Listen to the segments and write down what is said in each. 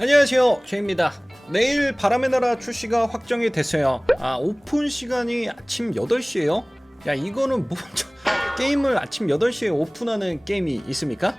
안녕하세요 제입니다 내일 바람의 나라 출시가 확정이 됐어요 아 오픈 시간이 아침 8시에요? 야 이거는 뭐 게임을 아침 8시에 오픈하는 게임이 있습니까?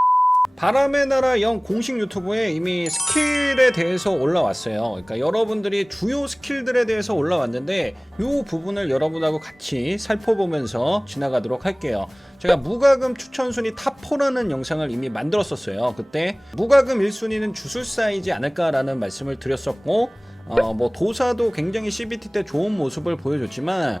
바람의 나라 영 공식 유튜브에 이미 스킬에 대해서 올라왔어요. 그러니까 여러분들이 주요 스킬들에 대해서 올라왔는데 이 부분을 여러분하고 같이 살펴보면서 지나가도록 할게요. 제가 무과금 추천 순위 탑4라는 영상을 이미 만들었었어요. 그때 무과금 1순위는 주술사이지 않을까라는 말씀을 드렸었고 어, 뭐 도사도 굉장히 CBT 때 좋은 모습을 보여줬지만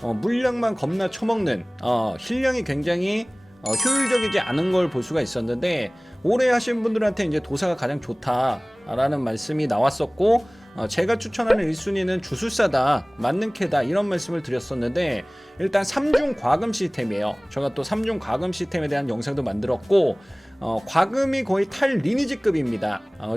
어, 물량만 겁나 처먹는 어, 힐량이 굉장히 어, 효율적이지 않은 걸 볼 수가 있었는데 오래 하신 분들한테 이제 도사가 가장 좋다라는 말씀이 나왔었고 어, 제가 추천하는 1순위는 주술사다 맞는 캐다 이런 말씀을 드렸었는데 일단 3중 과금 시스템이에요 제가 또 3중 과금 시스템에 대한 영상도 만들었고 어, 과금이 거의 탈 리니지급입니다 어,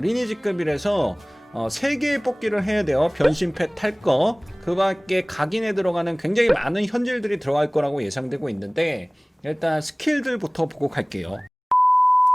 리니지급이라서 어, 3개의 뽑기를 해야 돼요. 변신패 탈 거. 그 밖에 각인에 들어가는 굉장히 많은 현질들이 들어갈 거라고 예상되고 있는데, 일단 스킬들부터 보고 갈게요.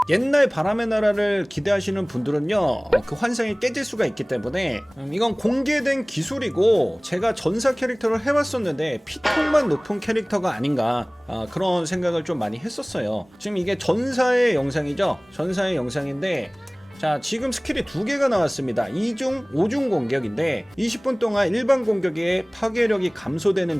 옛날 바람의 나라를 기대하시는 분들은요, 어, 그 환상이 깨질 수가 있기 때문에, 음, 이건 공개된 기술이고, 제가 전사 캐릭터를 해봤었는데, 피통만 높은 캐릭터가 아닌가, 아, 그런 생각을 좀 많이 했었어요. 지금 이게 전사의 영상이죠? 전사의 영상인데, 자 지금 스킬이 두 개가 나왔습니다. 2중 5중 공격인데 20분 동안 일반 공격의 파괴력이 감소되는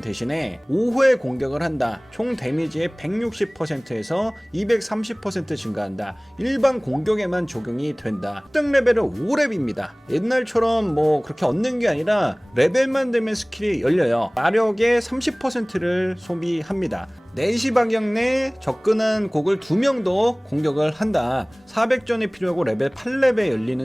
대신에 5회 공격을 한다. 총 데미지의 160%에서 230% 증가한다. 일반 공격에만 적용이 된다. 등 레벨은 5렙입니다. 옛날처럼 뭐 그렇게 얻는 게 아니라 레벨만 되면 스킬이 열려요. 마력의 30%를 소비합니다 4시 방향 내 접근한 곡을 두 명도 공격을 한다. 400전이 필요하고 레벨 8렙에 열리는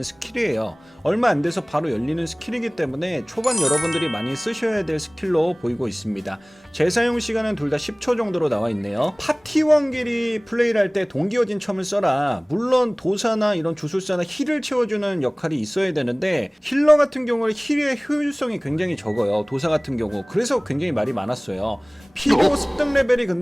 스킬이에요. 얼마 안 돼서 바로 열리는 스킬이기 때문에 초반 여러분들이 많이 쓰셔야 될 스킬로 보이고 있습니다. 재사용 시간은 둘 다 10초 정도로 나와 있네요. 파티원끼리 플레이를 할 때 동기어진 첨을 써라. 물론 도사나 이런 주술사나 힐을 채워주는 역할이 있어야 되는데 힐러 같은 경우는 힐의 효율성이 굉장히 적어요. 도사 같은 경우. 그래서 굉장히 말이 많았어요. 피도 습득 레벨이 근데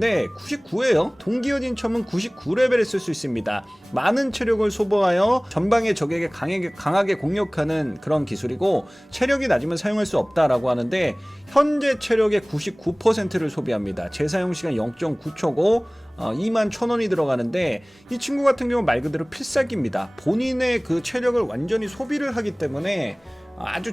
99예요. 동기어진 첨은 99레벨에 쓸 수 있습니다. 많은 체력을 소모하여 전방의 적에게 강하게, 강하게 공격하는 그런 기술이고 체력이 낮으면 사용할 수 없다라고 하는데 현재 체력의 99%를 소비합니다. 재사용 시간 0.9초고 어, 2만 천 원이 들어가는데 이 친구 같은 경우 말 그대로 필살기입니다. 본인의 그 체력을 완전히 소비를 하기 때문에 아주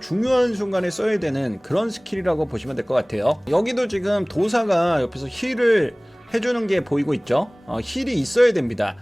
중요한 순간에 써야 되는 그런 스킬이라고 보시면 될 것 같아요. 여기도 지금 도사가 옆에서 힐을 해주는 게 보이고 있죠. 어, 힐이 있어야 됩니다.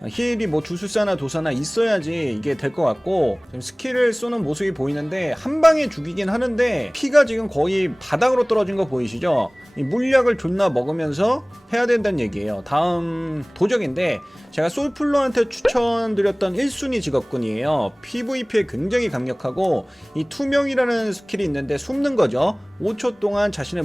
어, 힐이 뭐 주술사나 도사나 있어야지 이게 될 것 같고 스킬을 쏘는 모습이 보이는데 한 방에 죽이긴 하는데 피가 지금 거의 바닥으로 떨어진 거 보이시죠? 이 물약을 존나 먹으면서 해야 된다는 얘기예요. 다음 도적인데 제가 솔플러한테 추천드렸던 1순위 직업군이에요. PVP에 굉장히 강력하고 이 투명이라는 스킬이 있는데 숨는 거죠. 5초 동안 자신의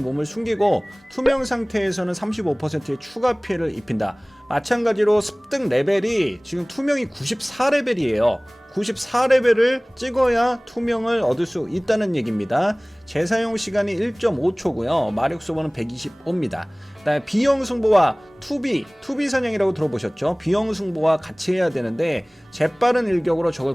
몸을 숨기고 투명 상태에서는 35%의 추가 피해를 입힌다. 마찬가지로 습득 레벨이 지금 투명이 94레벨이에요. 94레벨을 찍어야 투명을 얻을 수 있다는 얘기입니다. 재사용 시간이 1.5초고요. 마력 소모는 125입니다. 그다음에 비형 승보와 투비, 투비 사냥이라고 들어보셨죠? 비형 승보와 같이 해야 되는데 재빠른 일격으로 적을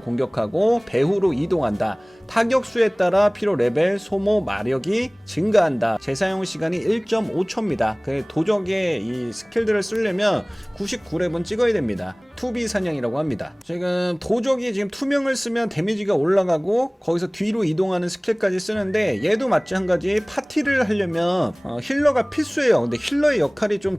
공격하고 배후로 이동한다. 타격 수에 따라 필요 레벨, 소모, 마력이 증가한다. 재사용 시간이 1.5초입니다. 그 도적의 이 스킬들을 쓰려면 99렙은 찍어야 됩니다. 투비 사냥이라고 합니다. 지금 도적이 지금 투명을 쓰면 데미지가 올라가고 거기서 뒤로 이동하는 스킬까지 쓰는데 얘도 마찬가지 파티를 하려면 어, 힐러가 필수예요. 근데 힐러의 역할이 좀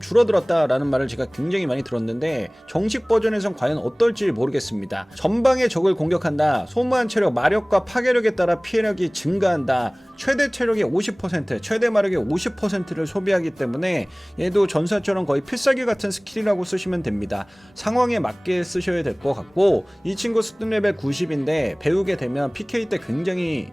줄어들었다라는 말을 제가 굉장히 많이 들었는데 정식 버전에선 과연 어떨지 모르겠습니다. 전방의 적을 공격한다. 소모한 체력, 마력과 파괴력에 따라 피해력이 증가한다. 최대 체력의 50%, 최대 마력의 50%를 소비하기 때문에 얘도 전사처럼 거의 필살기 같은 스킬이라고 쓰시면 됩니다. 상황에 맞게 쓰셔야 될 것 같고 이 친구 습득 레벨 90인데 배우게 되면 PK 때 굉장히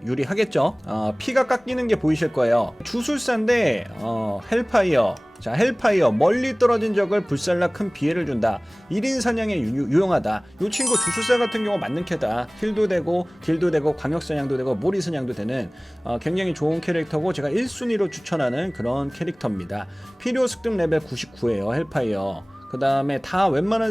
유리하겠죠. 어, 피가 깎이는 게 보이실 거예요. 주술사인데 어, 헬파이어 자 헬파이어 멀리 떨어진 적을 불살라 큰 피해를 준다 1인 사냥에 유, 용하다이 친구 주술사 같은 경우 맞는 캐다 힐도 되고 딜도 되고 광역 사냥도 되고 모리 사냥도 되는 어, 굉장히 좋은 캐릭터고 제가 1순위로 추천하는 그런 캐릭터입니다 필요 습득 레벨 99에요 헬파이어 그 다음에 다 웬만한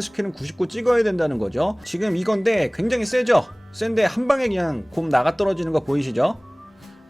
스킬은 99 찍어야 된다는 거죠. 지금 이건데 굉장히 세죠? 센데 한 방에 그냥 곰 나가 떨어지는 거 보이시죠?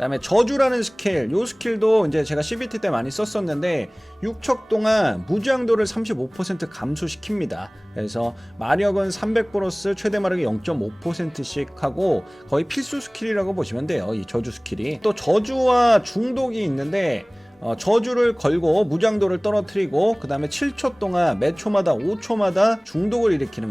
그다음에 저주라는 스킬, 요 스킬도 이제 제가 CBT 때 많이 썼었는데 6척 동안 무장도를 35% 감소시킵니다. 그래서 마력은 300 플러스 최대 마력이 0.5%씩 하고 거의 필수 스킬이라고 보시면 돼요. 이 저주 스킬이 또 저주와 중독이 있는데 어, 저주를 걸고 무장도를 떨어뜨리고 그 다음에 7초 동안 매 초마다 5초마다 중독을 일으키는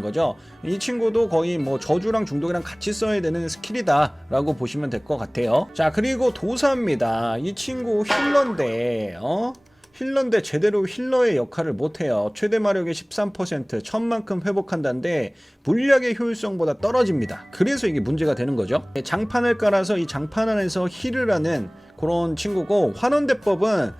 거죠. 이 친구도 거의 뭐 저주랑 중독이랑 같이 써야 되는 스킬이다 라고 보시면 될 것 같아요. 자 그리고 도사입니다. 이 친구 힐러인데 어? 힐러인데 제대로 힐러의 역할을 못해요. 최대 마력의 13% 천만큼 회복한다는데 물약의 효율성보다 떨어집니다. 그래서 이게 문제가 되는 거죠. 장판을 깔아서 이 장판 안에서 힐을 하는 그런 친구고 환원대법은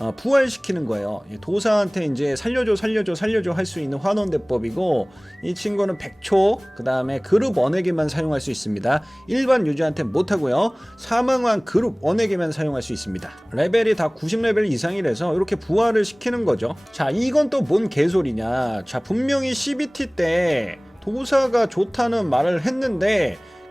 어, 부활시키는 거예요. 이 도사한테 이제 살려줘, 살려줘, 살려줘 할 수 있는 환원대법이고 이 친구는 100초, 그 다음에 그룹 원에게만 사용할 수 있습니다. 일반 유저한테 못하고요. 사망한 그룹 원에게만 사용할 수 있습니다. 레벨이 다 90레벨 이상이라서 이렇게 부활을 시키는 거죠. 자, 이건 또 뭔 개소리냐. 자, 분명히 CBT 때 도사가 좋다는 말을 했는데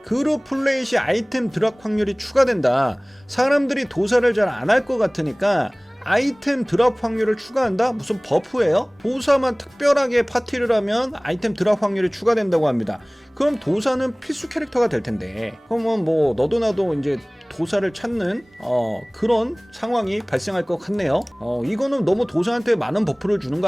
그룹 플레이시 아이템 드랍 확률이 추가된다. 사람들이 도사를 잘 안 할 것 같으니까 아이템 드랍 확률을 추가한다? 무슨 버프예요? 도사만 특별하게 파티를 하면 아이템 드랍 확률이 추가된다고 합니다. 그럼 도사는 필수 캐릭터가 될 텐데. 그러면 뭐 너도 나도 이제 도사를 찾는 어, 그런 상황이 발생할 것 같네요. 어, 이거는 너무 도사한테 많은 버프를 주는 거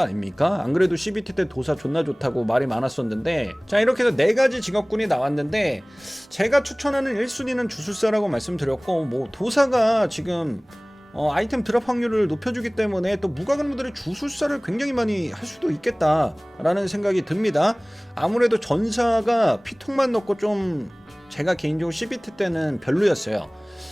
아닙니까? 안 그래도 CBT 때 도사 존나 좋다고 말이 많았었는데 자 이렇게 해서 네 가지 직업군이 나왔는데 제가 추천하는 1순위는 주술사라고 말씀드렸고 뭐 도사가 지금 어, 아이템 드랍 확률을 높여주기 때문에 또 무과금들이 주술사를 굉장히 많이 할 수도 있겠다라는 생각이 듭니다. 아무래도 전사가 피통만 넣고 좀 제가 개인적으로 CBT 때는 별로였어요.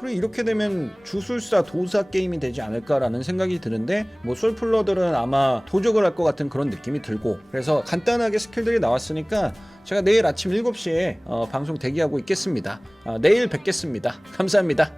그래 이렇게 되면 주술사 도사 게임이 되지 않을까라는 생각이 드는데 뭐 솔플러들은 아마 도적을 할 것 같은 그런 느낌이 들고 그래서 간단하게 스킬들이 나왔으니까 제가 내일 아침 7시에 어, 방송 대기하고 있겠습니다. 아, 내일 뵙겠습니다. 감사합니다.